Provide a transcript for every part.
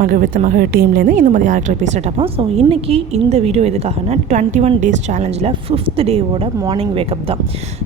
மக வித்த மக டீம்லேருந்து இந்த மாதிரி ஆக்டர் பேசுகிறட்டப்பா ஸோ இன்றைக்கி இந்த வீடியோ எதுக்காகனா டுவெண்ட்டி ஒன் டேஸ் சேலஞ்சில் ஃபிஃப்த் டேவோட மார்னிங் வேக்கப் தான்.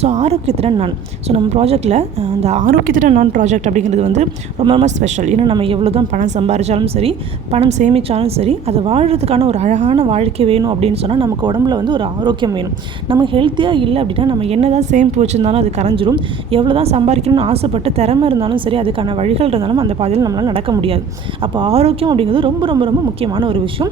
ஸோ ஆரோக்கியத்திடன் நான் ஸோ நம்ம ப்ராஜெக்ட்டில் அந்த ஆரோக்கியத்திடன் நான் ப்ராஜெக்ட் அப்படிங்கிறது வந்து ரொம்ப ரொம்ப ஸ்பெஷல் ஏன்னா நம்ம எவ்வளோ தான் பணம் சம்பாரித்தாலும் சரி பணம் சேமித்தாலும் சரி அது வாழ்கிறதுக்கான ஒரு அழகான வாழ்க்கை வேணும் அப்படின்னு சொன்னால் நமக்கு உடம்புல வந்து ஒரு ஆரோக்கியம் வேணும். நம்ம ஹெல்த்தியாக இல்லை அப்படின்னா நம்ம என்ன தான் சேமிப்பு வச்சுருந்தாலும் அது கரைஞ்சிரும். எவ்வளோ தான் சம்பாதிக்கணும்னு ஆசைப்பட்டு திறமை இருந்தாலும் சரி அதுக்கான வழிகள் இருந்தாலும் அந்த பாதையில் நம்மளால் நடக்க முடியாது. அப்போ ஆரோக்கியம் அப்படிங்கிறது ரொம்ப ரொம்ப ரொம்ப முக்கியமான ஒரு விஷயம்.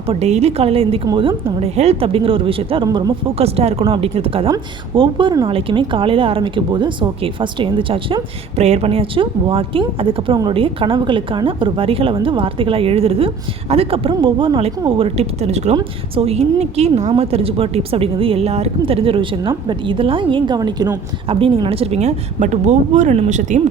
அப்போ டெய்லி காலையில் எந்திக்கும் போது நம்மளுடைய ஹெல்த் அப்படிங்கிற ஒரு விஷயத்த ரொம்ப ரொம்ப ஃபோக்கஸ்டாக இருக்கணும் அப்படிங்கிறதுக்காக தான் ஒவ்வொரு நாளைக்குமே காலையில் ஆரம்பிக்கும் போது ஸோ ஓகே ஃபஸ்ட்டு எழுந்திரிச்சாச்சு ப்ரேயர் பண்ணியாச்சு வாக்கிங் அதுக்கப்புறம் உங்களுடைய கனவுகளுக்கான ஒரு வரிகளை வந்து வார்த்தைகளாக எழுதுறது அதுக்கப்புறம் ஒவ்வொரு நாளைக்கும் ஒவ்வொரு டிப் தெரிஞ்சுக்கிறோம் ஸோ இன்றைக்கி நாம் தெரிஞ்சு போகிற டிப்ஸ் அப்படிங்கிறது எல்லாருக்கும் தெரிஞ்ச ஒரு விஷயம் தான். பட் இதெல்லாம் ஏன் கவனிக்கணும் அப்படின்னு நீங்கள் நினச்சிருப்பீங்க. பட் ஒவ்வொரு நிமிஷத்தையும்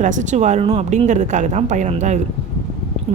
ரசித்து வாழணும் அப்படிங்கிறதுக்காக தான் பயணம் தான் இது.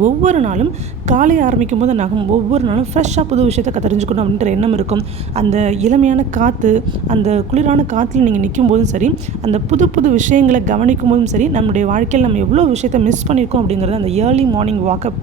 ஒவ்வொரு நாளும் காலை ஆரம்பிக்கும் போது நகம் ஒவ்வொரு நாளும் ஃப்ரெஷ்ஷாக புது விஷயத்தை தெரிஞ்சுக்கணும் அப்படின்ற எண்ணம் இருக்கும். அந்த இளமையான காற்று அந்த குளிரான காற்றில் நீங்கள் நிற்கும் போதும் சரி அந்த புது புது விஷயங்களை கவனிக்கும் போதும் சரி நம்மளுடைய வாழ்க்கையில் நம்ம எவ்வளோ விஷயத்தை மிஸ் பண்ணியிருக்கோம் அப்படிங்கிறது அந்த ஏர்லி மார்னிங் வாக்கப்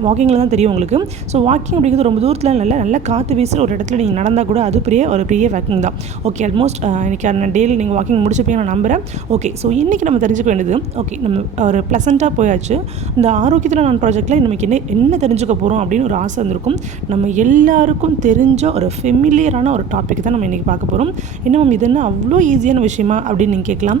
வாக்கிங்கில் தான் தெரியும் உங்களுக்கு. ஸோ வாக்கிங் அப்படிங்கிறது ரொம்ப தூரத்தில் நல்ல நல்ல காற்று வீசுகிற ஒரு இடத்துல நீங்கள் நடந்தால் கூட அது பெரிய ஒரு பெரிய வாக்கிங் தான். ஓகே ஆல்மோஸ்ட் இன்றைக்கி டெய்லி நீங்கள் வாக்கிங் முடிச்சுப்பீங்க நான் நம்புகிறேன் ஓகே ஸோ இன்றைக்கி நம்ம தெரிஞ்சுக்க வேண்டியது ஓகே நம்ம ஒரு ப்ளசண்ட்டாக போயாச்சு. இந்த ஆரோக்கியத்தில் நான் ப்ராஜெக்டில் நமக்கு என்ன என்ன தெரிஞ்சுக்க போகிறோம் அப்படின்னு ஒரு ஆசை வந்திருக்கும். நம்ம எல்லாருக்கும் தெரிஞ்ச ஒரு ஃபெமிலியரான ஒரு டாபிக் தான் நம்ம இன்றைக்கி பார்க்க போகிறோம் இன்னும் இது என்ன அவ்வளோ ஈஸியான விஷயமா அப்படின்னு நீங்கள் கேட்கலாம்.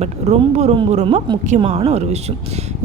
பட் ரொம்ப ரொம்ப ரொம்ப முக்கியமான ஒரு விஷயம்.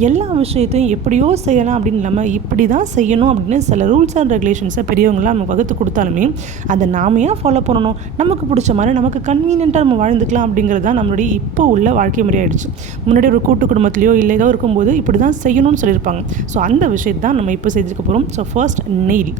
எல்லா விஷயத்தையும் எப்படியோ செய்யலாம் அப்படின்னு இல்லாமல் இப்படி தான் செய்யணும் அப்படின்னு சில ரூல்ஸ் அண்ட் ரெகுலேஷன்ஸை பெரியவங்களாம் நம்ம வகுத்து கொடுத்தாலுமே அதை நாம ஏன் ஃபாலோ பண்ணணும்? நமக்கு பிடிச்ச மாதிரி நமக்கு கன்வீனியண்ட்டாக நம்ம வாழ்ந்துக்கலாம் அப்படிங்கிறது தான் நம்மளுடைய இப்போ உள்ள வாழ்க்கை முறையாயிடுச்சு முன்னாடி ஒரு கூட்டு குடும்பத்திலையோ இல்லை ஏதோ இருக்கும்போது இப்படி தான் செய்யணும்னு சொல்லியிருப்பாங்க. ஸோ அந்த விஷயம் விஷயத்தை தான் நம்ம இப்போ செஞ்சுக்க போகிறோம் ஸோ ஃபர்ஸ்ட் நெயில்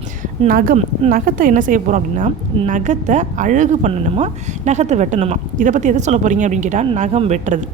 நகம். நகத்தை என்ன செய்ய போகிறோம் அப்படின்னா நகத்தை அழகு பண்ணணுமா நகத்தை வெட்டணுமா? இதை பற்றி எதை சொல்ல போகிறீங்க அப்படின்னு கேட்டால் நகம் வெட்டுறது.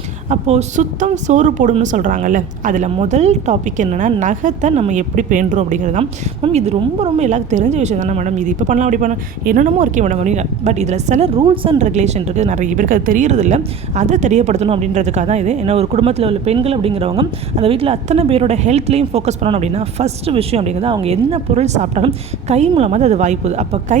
அப்போது சுத்தம் சோறு போடும்னு சொல்கிறாங்கல்ல அதில் முதல் டாபிக் என்னென்னா நகத்தை நம்ம எப்படி பேண்டுறோம் அப்படிங்கிறது தான். மேம் இது ரொம்ப ரொம்ப எல்லாருக்கும் தெரிஞ்ச விஷயம் தானே மேடம். இது இப்போ பண்ணலாம் அப்படி பண்ணலாம். என்னென்னமோ இருக்கே மேடம் அப்படிங்க பட் இதில் சில ரூல்ஸ் அண்ட் ரெகுலேஷன் இருக்குது நிறைய பேருக்கு அது தெரியறது இல்லை. அதை தெரியப்படுத்தணும் அப்படின்றதுக்காக தான் இது. ஏன்னா ஒரு குடும்பத்தில் உள்ள பெண்கள் அப்படிங்கிறவங்க அந்த வீட்டில் அத்தனை பேரோட ஹெல்த்லேயும் ஃபோக்கஸ் பண்ணணும் அப்படின்னா ஃபஸ்ட்டு விஷயம் அப்படிங்கிறது அவங்க என்ன பொருள் சாப்பிட்டாலும் கை மூலமாக அது வாய்ப்புது அப்போ கை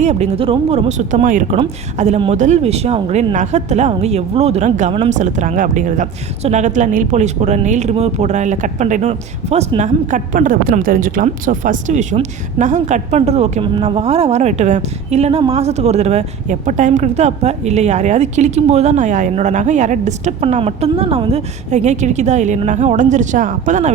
அப்படிங்கிறது ரொம்ப ரொம்ப சுத்தமாக இருக்கணும். அதில் முதல் விஷயம் அவங்களுடைய நகத்தில் அவங்க எவ்வளோ தூரம் கவனம் செலுத்துகிறாங்க அப்படிங்கிறது தான். ஸோ நகத்தில் நெயில் பாலிஷ் போடுறேன் நெயில் ரிமூவ் போடுறேன் இல்லை கட் பண்ணுறேன்னு ஃபர்ஸ்ட் நகம் கட் பண்ணுறத பற்றி நம்ம தெரிஞ்சுக்கலாம். ஸோ ஃபஸ்ட்டு விஷயம் நகம் கட் பண்ணுறது ஓகே மேம் நான் வார வாரம் வெட்டுவேன். இல்லைனா மாதத்துக்கு ஒரு தடவை. எப்போ டைம் கிடைக்குதோ அப்போ. இல்லை யாரையாவது கிழிக்கும் போது தான் நான் என்னோடய என்னோட நகை யாரையாவது டிஸ்டர்ப் பண்ணால் மட்டும்தான் நான் வந்து எங்கேயா கிழிக்குதா இல்லை என்னோட நகை உடஞ்சிருச்சா? அப்போ தான் நான்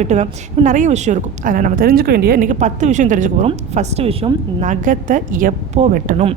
வெட்டுவேன். இன்னும் நிறைய விஷயம் இருக்கும். அதை நம்ம தெரிஞ்சுக்க வேண்டிய இன்றைக்கி பத்து விஷயம் தெரிஞ்சுக்க போகிறோம் ஃபஸ்ட்டு விஷயம் நகத்தை எப்போ வெட்டணும்?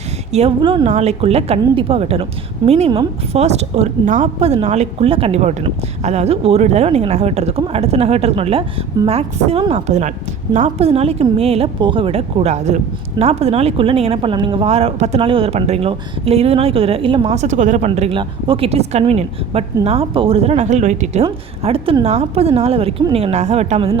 எவ்வளோ நாளைக்குள்ளே கண்டிப்பாக வெட்டணும்? மினிமம் ஃபர்ஸ்ட் ஒரு நாற்பது நாளைக்குள்ளே கண்டிப்பாக வெட்டணும். அதாவது ஒரு தடவை நீங்கள் நகை வெட்டுறதுக்கும் அடுத்த நகை வெட்டுறதுக்கும் இல்லை மேக்ஸிமம் நாற்பது நாள். நாற்பது நாளைக்கு மேலே போக விடக்கூடாது. நாற்பது நாளைக்குள்ளே நீங்கள் என்ன பண்ணலாம்? நீங்கள் வார பத்து நாளைக்கு ஒரு பண்ணுறீங்களோ இல்லை இருபது நாளைக்கு ஒரு இல்லை மாதத்துக்கு ஒரு தடவை பண்ணுறீங்களா okay it is convenient but நாற்பது ஒரு தடவை நகை வெட்டிட்டு அடுத்து நாற்பது நாள் வரைக்கும் நீங்கள் நகை வெட்டாமல்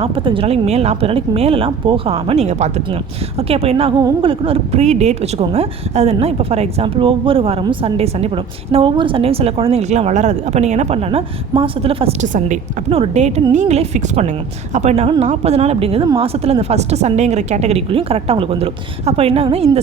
நாற்பத்தஞ்சு நாளைக்கு மேலே நாற்பது நாளைக்கு மேலெலாம் போகாமல் நீங்கள் பார்த்துக்குங்க ஓகே அப்போ என்ன ஆகும் உங்களுக்குன்னு ஒரு ப்ரீ டேட் வச்சுக்கோங்க. அது என்ன? இப்போ ஃபார் எக்ஸாம்பிள் ஒவ்வொரு வாரமும் சண்டே சண்டே போடும். ஏன்னா ஒவ்வொரு சண்டேயும் சில குழந்தைங்களுக்குலாம் வளராது. அப்போ நீங்கள் என்ன பண்ணலான்னா மாதத்தில் ஃபஸ்ட்டு சண்டே அப்படின்னு ஒரு டேட்டை நீங்களே ஃபிக்ஸ் பண்ணுங்கள் அப்போ என்ன ஆகும் நாற்பது நாள் அப்படிங்கிறது மாதத்தில் அந்த ஃபஸ்ட்டு சண்டேங்கிற கேட்டகரிக்குள்ளேயும் கரெக்டாக உங்களுக்கு வந்துடும் அப்போ என்ன இந்த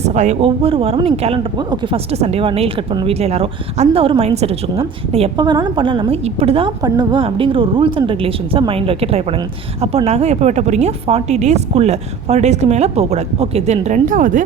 ஒவ்வொரு வாரமும் நீங்கள் கேலண்டர் போகும் ஓகே ஃபஸ்ட்டு சண்டேவா நெயில் கட் பண்ணணும் வீட்டில் எல்லாரும். அந்த ஒரு மைண்ட் செட் வச்சுக்கோங்க. நான் எப்போ வேணாலும் பண்ணலாம். நம்ம இப்படி தான் பண்ணுவேன் அப்படிங்கிற ஒரு ரூல்ஸ் அண்ட் ரெகுலேஷன்ஸை மைண்டில் வைக்க ட்ரை பண்ணுங்க. அப்போ நகை எப்போ வெட்ட போகிறீங்க ஃபார்ட்டி டேஸ்க்குள்ளே ஃபார்ட்டி டேஸ்க்கு மேலே போகக்கூடாது. ஓகே தென் ரெண்டாவது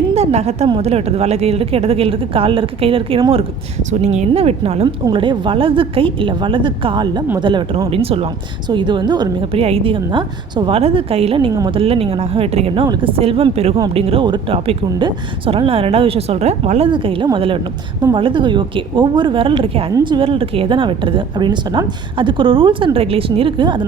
எந்த நகத்தை முதல்ல வெட்டுறது? வலது கையில் இருக்குது இடது கையில் இருக்குது காலில் இருக்குது கையில் இருக்குது என்னமோ இருக்குது ஸோ நீங்கள் என்ன வெட்டினாலும் உங்களுடைய வலது கை இல்லை வலது காலில் முதல்ல வெட்டணும் அப்படின்னு சொல்லுவாங்க. ஸோ இது வந்து ஒரு மிகப்பெரிய ஐதீகம் தான். ஸோ வலது கையில் நீங்கள் முதல்ல நீங்கள் நகை வெட்டுறீங்க அப்படின்னா உங்களுக்கு செல்வம் பெருகும் அப்படிங்கிற ஒரு டாபிக் உண்டு. ஸோ அதனால் நான் ரெண்டாவது விஷயம் சொல்கிறேன் வலது கையில் முதல்ல வெட்டணும். நம்ம வலது கை ஓகே ஒவ்வொரு விரல் இருக்கே அஞ்சு விரல் இருக்குது எதை நான் வெட்டுறது அப்படின்னு சொன்னால் அதுக்கு ஒரு ரூல்ஸ் அண்ட் ரெகுலேஷன் இருக்குது அதை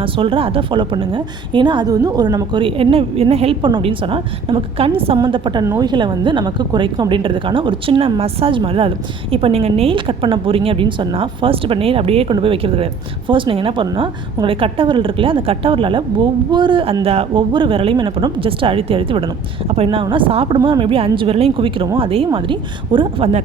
நான் சொல்கிறேன் அதை ஃபாலோ பண்ணுங்கள் ஏன்னா அது வந்து ஒரு நமக்கு ஒரு என்ன என்ன ஹெல்ப் பண்ணும் அப்படின்னு சொன்னால் நமக்கு கண் சம்மந்தப்பட்ட நோய்களை வந்து நமக்கு குறைக்கும் அப்படின்றதுக்கான ஒரு சின்ன மசாஜ் மாதிரி தான் அது. இப்போ நீங்கள் நெயில் கட் பண்ண போகிறீங்க அப்படின்னு சொன்னால் ஃபர்ஸ்ட் இப்போ நெயில் அப்படியே கொண்டு போய் வைக்கிறது கிடையாது. ஃபர்ஸ்ட் நீங்கள் என்ன பண்ணணும்னா உங்களுடைய கட்டவரல் இருக்குல்ல அந்த கட்டவரலால் ஒவ்வொரு அந்த ஒவ்வொரு விரலையும் என்ன பண்ணணும் ஜஸ்ட் அழுத்தி அழுத்தி விடணும். அப்போ என்ன ஆகும்னா சாப்பிடும்போது நம்ம எப்படி அஞ்சு விரலையும் குவிக்கிறோமோ அதே மாதிரி ஒரு அந்த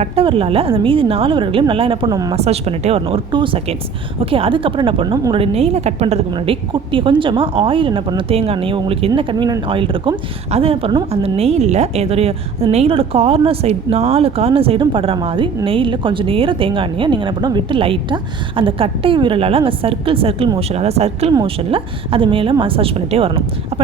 கட்டவரலால் அந்த மீதி நாலு விரல்களையும் நல்லா என்ன பண்ணணும் மசாஜ் பண்ணிட்டே வரணும். ஒரு டூ செகண்ட்ஸ் ஓகே அதுக்கப்புறம் என்ன பண்ணணும் உங்களுடைய நெயிலை கட் பண்ணுறதுக்கு முன்னாடி குட்டி கொஞ்சமாக ஆயில் என்ன பண்ணணும் தேங்காய் எண்ணெயோ உங்களுக்கு என்ன கன்வீனியன்ட் ஆயில் இருக்கும் அதை என்ன பண்ணணும் அந்த நெய்யில் எதோடைய அந்த நெய்யோட கார்னர் சைடு நாலு கார்னர் சைடும் படுற மாதிரி நெய்யில் கொஞ்சம் நேரம் தேங்காய் எண்ணெயை நீங்கள் என்ன பண்ணணும் விட்டு லைட்டாக அந்த கட்டை விரலால் அங்கே சர்க்கிள் சர்க்கிள் மோஷன் அதாவது சர்க்கிள் மோஷனில் அது மேலே மசாஜ் பண்ணிகிட்டே வரணும். அப்போ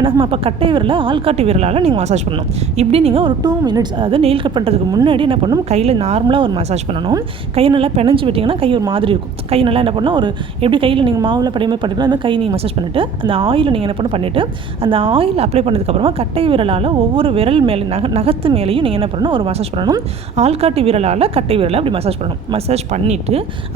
என்ன அப்போ கட்டை விரலை ஆள்காட்டி விரலால் நீங்கள் மசாஜ் பண்ணணும். இப்படி நீங்கள் ஒரு டூ மினிட்ஸ் அதாவது நெயில் கட் பண்ணுறதுக்கு முன்னாடி என்ன பண்ணணும்? கையில் நார்மலாக ஒரு மசாஜ் பண்ணணும். கையை நல்லா பிணைஞ்சு விட்டிங்கன்னா கை ஒரு மாதிரி இருக்கும். கை நல்லா என்ன பண்ணணும்? ஒரு எப்படி கையில் நீங்கள் மாவில் படிமை பண்ணிக்கலாம் அந்த கை நீங்கள் மசாஜ் பண்ணிவிட்டு அந்த ஆயில் நீங்கள் என்ன பண்ணணும்? பண்ணிவிட்டு அந்த ஆயில் அப்ளை பண்ணதுக்கப்புறமா கட்டை விரலால் ஒவ்வொரு விரல் மேலே நக நகத்து மேலேயும் நீங்கள் என்ன பண்ணணும்? ஒரு மசாஜ் பண்ணணும். ஆள்காட்டி விரலால் கட்டை விரலை அப்படி மசாஜ் பண்ணணும். மசாஜ் பண்ணிவிட்டு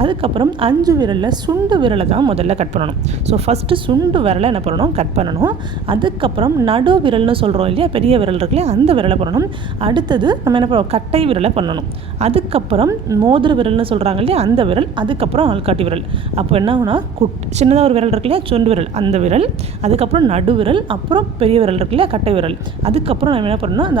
அதுக்கப்புறம் அஞ்சு விரலில் சுண்டு விரலை தான் முதல்ல கட் பண்ணணும். ஸோ ஃபஸ்ட்டு சுண்டு விரலை என்ன பண்ணணும்? கட் பண்ணணும். அதுக்கப்புறம் நடு விரல்னு சொல்கிறோம் இல்லையா? பெரிய விரல் இருக்குல்லையா? அந்த விரலை பண்ணணும். அடுத்தது நம்ம என்ன பண்ணுவோம் கட்டை விரலை பண்ணணும். அதுக்கப்புறம் மோதிர விரல்னு சொல்கிறாங்க இல்லையா? அந்த விரல் அதுக்கப்புறம் ஆள்காட்டி விரல். அப்போ என்ன ஆகுனா குட் சின்னதாக ஒரு விரல் இருக்கு இல்லையா சுண்டு விரல். அந்த விரல் அதுக்கப்புறம் நடு விரல் அப்புறம் பெரிய விரல் இருக்கு இல்லையா கட்டை விரல். அதுக்கப்புறம் நம்ம என்ன பண்ணணும்? அந்த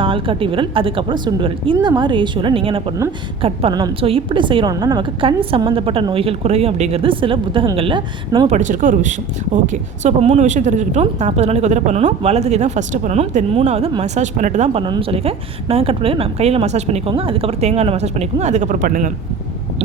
ஆள்காட்டி விரல் அதுக்கப்புறம் சுண்டு விரல். இந்த மாதிரி ரேஷியோவில் நீங்கள் என்ன பண்ணணும்? கட் பண்ணணும். ஸோ இப்படி செய்கிறோம்னா நமக்கு கண் சம்மந்தப்பட்ட நோய்கள் குறையும் அப்படிங்கிறது சில புத்தகங்களில் நம்ம படிச்சிருக்க ஒரு விஷயம். ஓகே ஸோ இப்போ மூணு விஷயம் தெரிஞ்சுக்கிட்டோம். நாற்பது நாளைக்கு உதவி பண்ணணும். வலதுக்கு தான் ஃபஸ்ட்டு பண்ணணும். தென் மூணாவது மசாஜ் பண்ணிட்டு தான் பண்ணணும்னு சொல்லியிருக்கேன். நான் கட் பண்ணி கையில் மசாஜ் பண்ணிக்கோங்க. அதுக்கப்புறம் தேங்காய் மசாஜ் பண்ணிக்கோங்க. அதுக்கப்புறம் பண்ணுங்கள்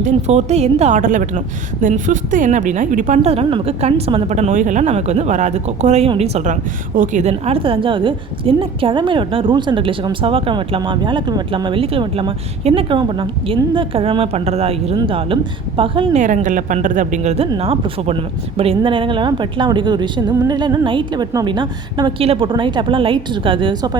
தென் ஃபோர்த்து எந்த ஆர்டரில் வெட்டணும்? தென் ஃபிஃப்த்து என்ன அப்படின்னா இப்படி பண்ணுறதுனால நமக்கு கண் சம்மந்தப்பட்ட நோய்கள்லாம் நமக்கு வந்து வராது. குறையும் அப்படின்னு சொல்கிறாங்க ஓகே தென் அடுத்தது அஞ்சாவது என்ன கிழமையில் வெட்டினா ரூல்ஸ் அண்ட் ரெகுலேஷன் செவ்வாய்க்கிழமை வெட்டலாமா வியாழக்கிழமை வெட்டலாமா வெள்ளிக்கிழமை வெட்டலாமா என்ன கிழமை பண்ணலாம்? எந்த கிழமை பண்ணுறதா இருந்தாலும் பகல் நேரங்களில் பண்ணுறது அப்படிங்கிறது நான் ப்ரிஃபர் பண்ணுவேன். பட் எந்த நேரங்களெல்லாம் வெட்டலாம் அப்படிங்கிற ஒரு விஷயம் வந்து முன்னாடி என்ன நைட்டில் வெட்டணும் அப்படின்னா நம்ம கீழே போட்டோம் நைட்டில் அப்போல்லாம் லைட் இருக்காது. ஸோ அப்போ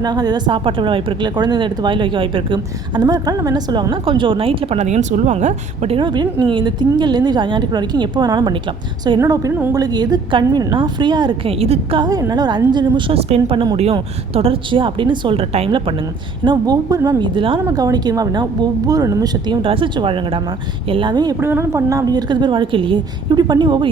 என்ன ஏதாவது சாப்பாட்டில் விட வாய்ப்பு இருக்குது குழந்தைங்க எடுத்து வாயில் வைக்க வாய்ப்பு இருக்குது அந்த மாதிரி இருக்கலாம் நம்ம என்ன சொல்லுவாங்கன்னா கொஞ்சம் நைட்டில் பண்ணாதீங்கன்னு சொல்லுவாங்க. பட் என்னோட ஒப்பீனியன் நீங்கள் இந்த திங்கள்லேருந்து ஞாயிற்றுக்கிழமை வரைக்கும் எப்போ வேணாலும் பண்ணிக்கலாம். ஸோ என்னோட ஒப்பீனியன் உங்களுக்கு எது கன்வீன் நான் ஃப்ரீயாக இருக்கேன். இதுக்காக என்னால் ஒரு அஞ்சு நிமிஷம் ஸ்பெண்ட் பண்ண முடியும். தொடர்ச்சியாக அப்படின்னு சொல்கிற டைமில் பண்ணுங்கள் ஏன்னா ஒவ்வொரு மேம் இதெல்லாம் நம்ம கவனிக்கிறோம் அப்படின்னா ஒவ்வொரு நிமிஷத்தையும் ரசித்து வாழுங்கடாமா எல்லாமே எப்படி வேணாலும் பண்ணால் அப்படின்னு இருக்கிறது பேர் வாழ்க்கை இல்லையே. இப்படி பண்ணி ஒவ்வொரு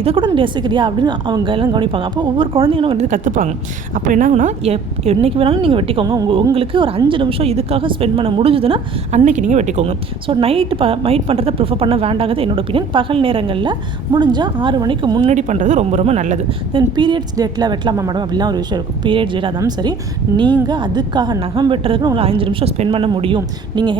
இதை கூட நீ ரசிக்கிறியா அப்படின்னு அவங்க எல்லாம் கவனிப்பாங்க. அப்போ ஒவ்வொரு குழந்தைங்களும் வந்து கற்றுப்பாங்க அப்போ என்ன ஆகும்னா எப் என்னைக்கு வேணாலும் நீங்கள் வெட்டிக்கோங்க. உங்க உங்களுக்கு ஒரு அஞ்சு நிமிஷம் இதுக்காக ஸ்பெண்ட் பண்ண முடிஞ்சதுன்னா அன்னைக்கு நீங்கள் வெட்டிக்கோங்க. ஸோ நைட்டு ப நைட் பண்ணுறதை ப்ரிஃபர் பண்ண வேண்டாங்கிறது என்னோட ஒப்பீனியன் பகல் நேரங்களில் முடிஞ்சால் ஆறு மணிக்கு முன்னாடி பண்ணுறது ரொம்ப ரொம்ப நல்லது. தென் பீரியட்ஸ் டேட்டில் வெட்டலாமா மேடம் அப்படிலாம் ஒரு விஷயம் இருக்கும். பீரியட்ஸ் டேட் அதான் சரி நீங்கள் அதுக்காக நகம் வெட்டுறதுக்கு உங்களை அஞ்சு நிமிஷம் ஸ்பெண்ட் பண்ண முடியும். நீங்கள்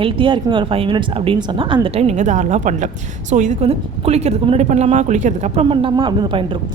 ஹெல்த்தியாக இருக்கீங்க ஒரு ஃபைவ் மினிட்ஸ் அப்படின்னு சொன்னால் அந்த டைம் நீங்கள் தாராளமாக பண்ணலாம். ஸோ இதுக்கு வந்து குளிக்கிறதுக்கு முன்னாடி பண்ணலாமா குளிக்கிறதுக்கு அப்புறம் பண்ணலாமா அப்படின்னு ஒரு பாயிண்ட் இருக்கும்.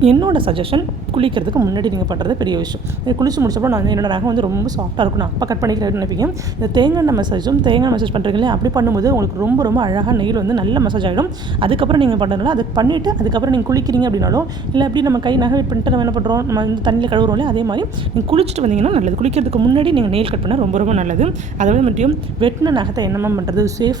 என்னோட சஜஷன் குளிக்கிறதுக்கு முன்னாடி நீங்கள் பண்ணுறது பெரிய விஷயம். குளிச்சு முடிச்சப்போ நான் வந்து என்னோட நகம் வந்து ரொம்ப சாஃப்ட்டாக இருக்கும். நான் அப்போ கட் பண்ணிக்கிறேன்னு நினைப்பீங்க. இந்த தேங்காய் மெசேஜும் மசாஜும் தேங்காய் மசாஜ் பண்ணுறீங்களே அப்படி பண்ணும்போது உங்களுக்கு ரொம்ப ரொம்ப அழகாக நெயில் வந்து நல்ல மசாஜ் ஆகிடும் அதுக்கப்புறம் நீங்கள் பண்ணுறதுனால அது பண்ணிவிட்டு அதுக்கப்புறம் நீங்கள் குளிக்கிறீங்க அப்படின்னாலும் இல்லை எப்படி நம்ம கை நகை பண்ணிட்டு நம்ம என்ன பண்ணுறோம் நம்ம வந்து தண்ணியில் கழுவுறோம் இல்லையா அதே மாதிரி நீங்கள் குளிச்சுட்டு வந்தீங்கன்னா நல்லது. குளிக்கிறதுக்கு முன்னாடி நீங்கள் நெயில் கட் பண்ணால் ரொம்ப ரொம்ப நல்லது. அதாவது மட்டும் வெட்டின நகத்தை என்னமா பண்ணுறது சேஃப்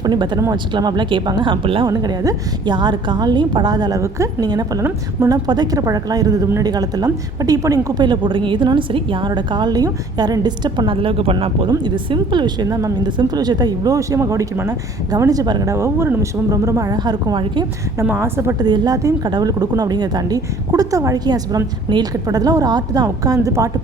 பண்ணி பத்திரமா வச்சுக்கலாமா அப்படிலாம் கேட்பாங்க. அப்படிலாம் ஒன்றும் கிடையாது. யார் கால்லையும் படாத அளவுக்கு நீங்கள் என்ன பண்ணணும்? முன்னே புதைக்கிற பழக்கம்லாம் இருந்தது முன்னாடி காலத்திலாம் பட் இப்போ நீங்கள் குப்பையில் போடுறீங்க. எதுனாலும் சரி யாரோட காலையும் யாரையும் டிஸ்டர்ப் பண்ணாத அளவுக்கு பண்ணால் போதும். இது சிம்பிள் விஷயம் தான் மேம் இந்த சிம்பிள் விஷயத்தை இவ்வளோ விஷயமா கவனிக்கணும்னா கவனிச்சு பாருங்கடா ஒவ்வொரு நிமிஷமும் ரொம்ப ரொம்ப அழகாக இருக்கும் வாழ்க்கை. நம்ம ஆசைப்பட்டது எல்லாத்தையும் கடவுள் கொடுக்கணும் அப்படிங்கிறத தாண்டி கொடுத்த வாழ்க்கையை ஆசைப்படும் நெயில் கட் பண்ணுறதுலாம் ஒரு ஆர்ட் தான். உட்காந்து பாட்டு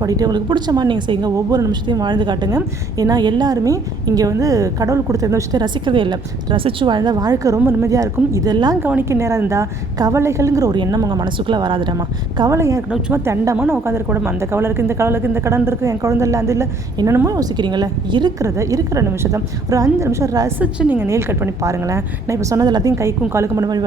பாடிட்டு உங்களுக்கு பிடிச்ச மாதிரி நீங்கள் செய்யுங்க. ஒவ்வொரு நிமிஷத்தையும் வாழ்ந்து காட்டுங்க. ஏன்னா எல்லாருமே இங்கே வந்து கடவுள் கொடுத்த இந்த விஷயத்தை ரசிக்கவே இல்லை. ரசித்து வாழ்ந்தால் வாழ்க்கை ரொம்ப நிம்மதியாக இருக்கும். இதெல்லாம் கவனிக்க நேரம் இருந்தால் கவலைகள்ங்கிற ஒரு எண்ணம் உங்கள் மனசுக்குள்ளே வராதுடாமா? கவலை ஏன் இருக்கட்டும் சும்மா தண்டமான உட்காந்துருக்க கூட அந்த கவலை இருக்குது இந்த கவலை இருக்குது இந்த கடன் இருக்குது என் குழந்தை இல்லை அது இல்லை. என்னென்னமோ யோசிக்கிறீங்களே இருக்கிறத இருக்கிற நிமிஷத்தை ஒரு அஞ்சு நிமிஷம் ரசித்து நீங்கள் நெயில் கட் பண்ணி பாருங்களேன். நான் இப்போ சொன்னது எல்லாத்தையும் கைக்கும் காலுக்கும் மட்டும்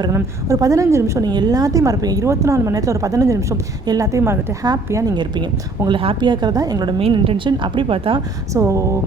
வரணும் ஒரு பதினஞ்சு நிமிஷம் நீங்கள் எல்லாத்தையும் மறப்பீங்க. இருபத்தி நாலு மணி நேரத்தில் ஒரு பதினஞ்சு நிமிஷம் எல்லாத்தையும் மறந்துட்டு ஹாப்பியாக நீங்கள் இருப்பீங்க. உங்களை ஹாப்பியாக இருக்கிறது தான் எங்களோட மெயின் இன்டென்ஷன் அப்படி பார்த்தா ஸோ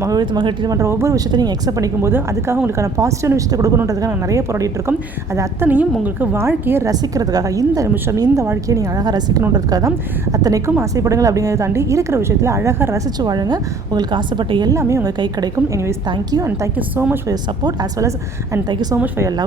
மகிழ்ச்சி மகிழ்ச்சி பண்ணுற ஒவ்வொரு விஷயத்தையும் நீங்கள் எக்ஸப்ட் பண்ணிக்கும் போது அதுக்காக உங்களுக்கான பாசிட்டிவ் விஷயத்தை கொடுக்கணுன்றதுக்காக நாங்கள் நிறைய போராடிட்டு இருக்கோம். அது அத்தனையும் உங்களுக்கு வாழ்க்கையை ரசிக்கிறதுக்காக இந்த நிமிஷம் இந்த வாழ்க்கையை நீங்கள் அழகாக ரசிக்கணுன்றதுக்காக தான் அத்தனைக்கும் ஆசைப்படுங்கள் அப்படிங்கிறத தாண்டி இருக்கிற விஷயத்தில் அழகாக ரசித்து வாழுங்க. உங்களுக்கு ஆசைப்பட்ட எல்லாமே உங்கள் கை கிடைக்கும். Anyways thank you and thank you so much for your support as well as and thank you so much for your love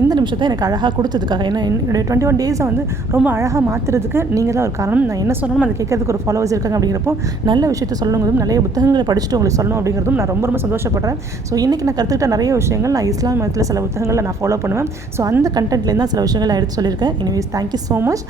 இந்த நிமிஷத்தை எனக்கு அழகாக கொடுத்ததுக்காக. ஏன்னா என்னுடைய டுவெண்ட்டி ஒன் டேஸை வந்து ரொம்ப அழகாக மாற்றுறதுக்கு நீங்கள் தான் ஒரு காரணம். நான் என்ன சொன்னாலும் அதை கேட்கறதுக்கு ஒரு ஃபாலோவர்ஸ் இருக்காங்க அப்படிங்கிறப்போ நல்ல விஷயத்தை சொல்லணுங்கிறதும் நிறைய புத்தகங்களை படிச்சுட்டு உங்களுக்கு சொல்லணும் அப்படிங்கிறதும் நான் ரொம்ப ரொம்ப சந்தோஷப்படுறேன். ஸோ இன்றைக்கி நான் கற்றுக்கிட்ட நிறைய விஷயங்கள் நான் இஸ்லாம் மதத்தில் சில புத்தகங்களை நான் ஃபாலோ பண்ணுவேன். ஸோ அந்த கண்டென்ட்லேருந்து தான் சில விஷயங்கள் நான் எடுத்து சொல்லியிருக்கேன். எனிவேஸ் தேங்க்யூ ஸோ மச்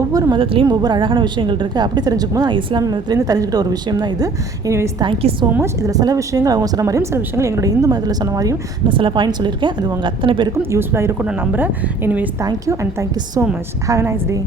ஒவ்வொரு மதத்துலேயும் ஒவ்வொரு அழகான விஷயங்கள் இருக்குது அப்படி தெரிஞ்சுக்கும் போது நான் இஸ்லாம் மதத்துலேருந்து தெரிஞ்சுக்கிட்ட ஒரு விஷயம் தான் இது. எனிவேஸ் தேங்க்யூ ஸோ மச் இதில் சில விஷயங்கள் அவங்க சொன்ன மாதிரியும் சில விஷயங்கள் எங்களுடைய இந்து மதத்தில் சொன்ன மாதிரியும் நான் சில பாயிண்ட் சொல்லியிருக்கேன். அது உங்கள் அத்தனை பேருக்கும் யூஸ்ஃபுல்லாக இருக்கும்னு நான் நம்புகிறேன் anyways thank you and thank you so much have nice day